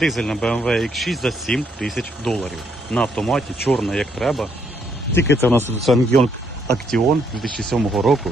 Дизельна BMW X6 за 7 тисяч доларів. На автоматі, чорна як треба. Тільки це у нас Ssangyong Action 2007 року.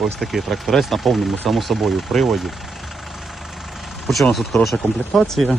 Ось такий тракторець на повному, само собою, приводі. Причому у нас тут хороша комплектація.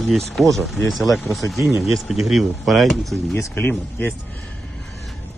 Є кожа, є електросидіння, є підігріви передніх сидінь, є клімат, є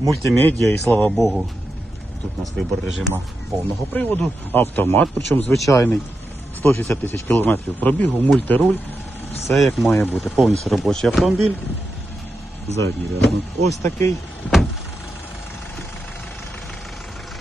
мультимедіа і слава Богу. Тут у нас вибор режиму повного приводу, автомат, причому звичайний, 160 тисяч кілометрів пробігу, мультируль, все як має бути. Повністю робочий автомобіль. Задній ряд. Ось такий.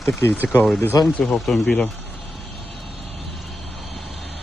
Такий цікавий дизайн цього автомобіля.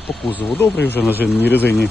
По кузову добрий, вже на жирній резині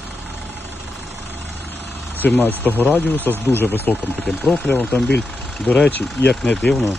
17-го радіуса з дуже високим таким профілем автомобіль. До речі, як не дивно,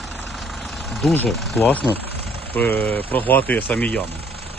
дуже класно е, проглатує самі ями.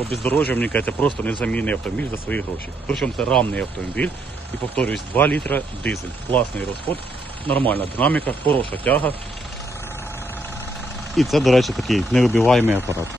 По бездорожжю, мені кажеться, просто незамінний автомобіль за свої гроші. Причому це рамний автомобіль і повторюсь, 2 літра дизель. Класний розход, нормальна динаміка, хороша тяга. І це, до речі, такий невибиваємий апарат.